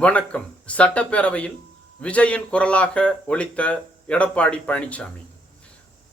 வணக்கம். சட்டப்பேரவையில் விஜயின் குரலாக ஒழித்த எடப்பாடி பழனிசாமி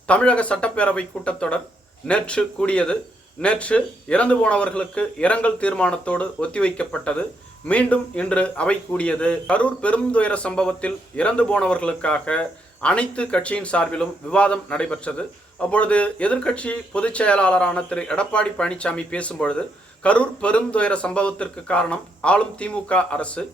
தமிழக சட்டப்பேரவை கூட்டத்தொடர் நேற்று கூடியது. நேற்று இறந்து போனவர்களுக்கு இரங்கல் தீர்மானத்தோடு ஒத்திவைக்கப்பட்டது மீண்டும் இன்று அவை கூடியது. கரூர் பெருந்துயர சம்பவத்தில் இறந்து போனவர்களுக்காக அனைத்து கட்சியின் சார்பிலும் விவாதம் நடைபெற்றது. அப்பொழுது எதிர்க்கட்சி பொதுச் செயலாளரான திரு எடப்பாடி பழனிசாமி பேசும்பொழுது கரூர் பெருந்துயர சம்பவத்திற்கு காரணம் ஆளும் திமுக அரசு.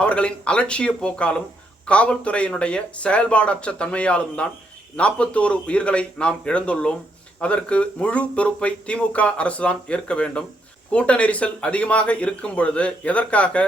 அவர்களின் அலட்சிய போக்காலும் காவல்துறையினுடைய செயல்பாடற்ற தன்மையாலும் தான் நாற்பத்தோரு உயிர்களை நாம் இழந்துள்ளோம். அதற்கு முழு பொறுப்பை திமுக அரசுதான் ஏற்க வேண்டும். கூட்ட நெரிசல் அதிகமாக இருக்கும் பொழுது எதற்காக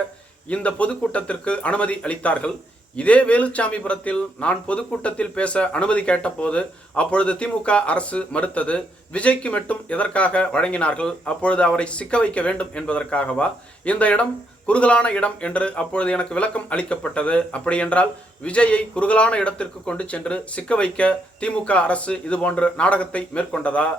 இந்த பொதுக்கூட்டத்திற்கு அனுமதி அளித்தார்கள்? இதே வேலுச்சாமிபுரத்தில் நான் பொதுக்கூட்டத்தில் பேச அனுமதி கேட்டபோது அப்பொழுது திமுக அரசு மறுத்தது விஜய்க்கு மட்டும் எதற்காக வழங்கினார்கள்? அப்பொழுது அவரை சிக்க வைக்க வேண்டும் என்பதற்காகவா? இந்த இடம் குறுகலான இடம் என்று அப்பொழுது எனக்கு விளக்கம் அளிக்கப்பட்டது. அப்படி என்றால் விஜயை குறுகலான இடத்திற்கு கொண்டு சென்று சிக்க வைக்க திமுக அரசு இது போன்ற நாடகத்தை மேற்கொண்டதா?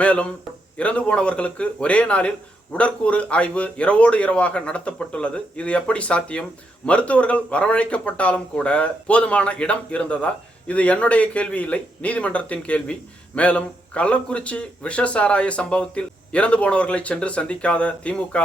மேலும் இறந்து போனவர்களுக்கு ஒரே நாளில் உடற்கூறு ஆய்வு இரவோடு இரவாக நடத்தப்பட்டுள்ளது. இது எப்படி சாத்தியம்? மருத்துவர்கள் வரவழைக்கப்பட்டாலும் கூட போதுமான இடம் இருந்ததா? இது என்னுடைய கேள்வி இல்லை நீதிமன்றத்தின் கேள்வி. மேலும் கள்ளக்குறிச்சி விஷசாராய சம்பவத்தில் இறந்து போனவர்களை சென்று சந்திக்காத திமுக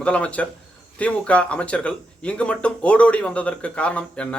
முதலமைச்சர் திமுக அமைச்சர்கள் இங்கு மட்டும் ஓடோடி வந்ததற்கு காரணம் என்ன?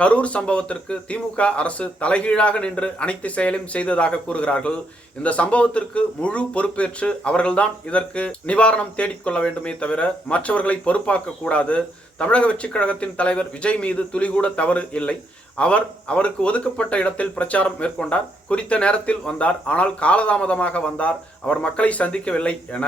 கரூர் சம்பவத்திற்கு திமுக அரசு தலைகீழாக நின்று அனைத்து செயலையும் செய்ததாக கூறுகிறார்கள். இந்த சம்பவத்திற்கு முழு பொறுப்பேற்று அவர்கள்தான் இதற்கு நிவாரணம் தேடிக்கொள்ள வேண்டுமே தவிர மற்றவர்களை பொறுப்பாக்க கூடாது. தமிழக வெற்றிக் கழகத்தின் தலைவர் விஜய் மீது துளிகூட தவறு இல்லை. அவர் அவருக்கு ஒதுக்கப்பட்ட இடத்தில் பிரச்சாரம் மேற்கொண்டார். குறித்த நேரத்தில் வந்தார். ஆனால் காலதாமதமாக வந்தார். அவர் மக்களை சந்திக்கவில்லை என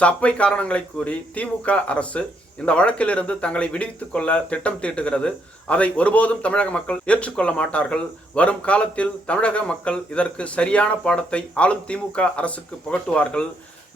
சப்பை காரணங்களை கூறி திமுக அரசு இந்த வழக்கிலிருந்து தங்களை விடுவித்துக் கொள்ள திட்டம் தீட்டுகிறது. அதை ஒருபோதும் தமிழக மக்கள் ஏற்றுக்கொள்ள மாட்டார்கள். வரும் காலத்தில் தமிழக மக்கள் இதற்கு சரியான பாடத்தை ஆளும் திமுக அரசுக்கு புகட்டுவார்கள்.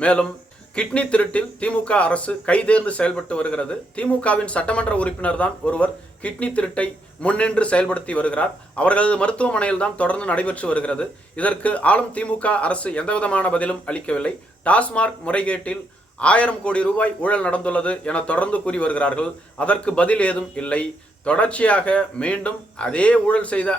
மேலும் கிட்னி திருட்டில் திமுக அரசு கைதேர்ந்து செயல்பட்டு வருகிறது. திமுகவின் சட்டமன்ற உறுப்பினர் தான் ஒருவர் கிட்னி திருட்டை முன்னின்று செயல்படுத்தி வருகிறார். அவர்களது மருத்துவமனையில் தான் தொடர்ந்து நடைபெற்று வருகிறது. இதற்கு ஆளும் திமுக அரசு எந்தவிதமான பதிலும் அளிக்கவில்லை. டாஸ்மார்க் முறைகேட்டில் ஆயிரம் கோடி ரூபாய் ஊழல் நடந்துள்ளது என தொடர்ந்து கூறி வருகிறார்கள். அதற்கு பதில் ஏதும் இல்லை. தொடர்ச்சியாக மீண்டும் அதே ஊழல் செய்த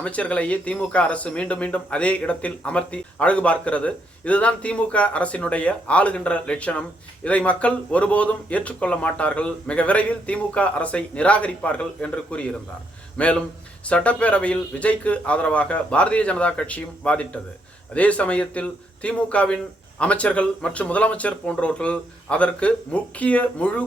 அமைச்சர்களையே திமுக அரசு மீண்டும் மீண்டும் அதே இடத்தில் அமர்த்தி அழகு பார்க்கிறது. இதுதான் திமுக அரசினுடைய ஆளுகின்ற லட்சணம். இதை மக்கள் ஒருபோதும் ஏற்றுக்கொள்ள மாட்டார்கள். மிக விரைவில் திமுக அரசை நிராகரிப்பார்கள் என்று கூறியிருந்தார். மேலும் சட்டப்பேரவையில் விஜய்க்கு ஆதரவாக பாரதிய ஜனதா கட்சியும் வாதிட்டது. அதே சமயத்தில் திமுகவின் அமைச்சர்கள் மற்றும் முதலமைச்சர் போன்றவர்கள் அதற்கு முக்கிய முழு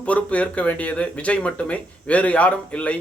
பொறுப்பு ஏற்க வேண்டியது விஜய் மட்டுமே வேறு யாரும் இல்லை.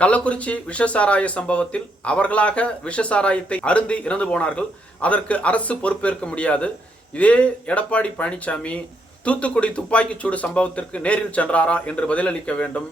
கள்ளக்குறிச்சி விஷசாராய சம்பவத்தில் அவர்களாக விஷசாராயத்தை அருந்தி இறந்து போனார்கள். அதற்கு அரசு பொறுப்பேற்க முடியாது. இதே எடப்பாடி பழனிசாமி தூத்துக்குடி துப்பாக்கிச்சூடு சம்பவத்திற்கு நேரில் சென்றாரா என்று பதிலளிக்க வேண்டும்.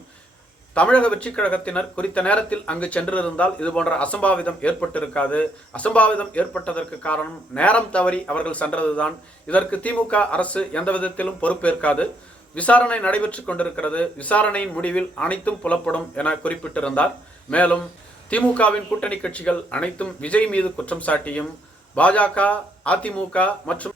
தமிழக வெற்றிக் கழகத்தினர் குறித்த நேரத்தில் அங்கு சென்றிருந்தால் இதுபோன்ற அசம்பாவிதம் ஏற்பட்டிருக்காது. அசம்பாவிதம் ஏற்பட்டதற்கு காரணம் நேரம் தவறி அவர்கள் சென்றதுதான். இதற்கு திமுக அரசு எந்த விதத்திலும் பொறுப்பேற்காது. விசாரணை நடைபெற்றுக் கொண்டிருக்கிறது. விசாரணையின் முடிவில் அனைத்தும் புலப்படும் என குறிப்பிட்டிருந்தார். மேலும் திமுகவின் கூட்டணி கட்சிகள் அனைத்தும் விஜய் மீது குற்றம் சாட்டியும் பாஜக அதிமுக மற்றும்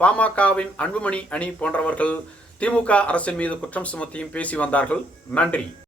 பாமகவின் அன்புமணி அணி போன்றவர்கள் திமுக அரசின் மீது குற்றம் சுமத்தியும் பேசி வந்தார்கள். நன்றி.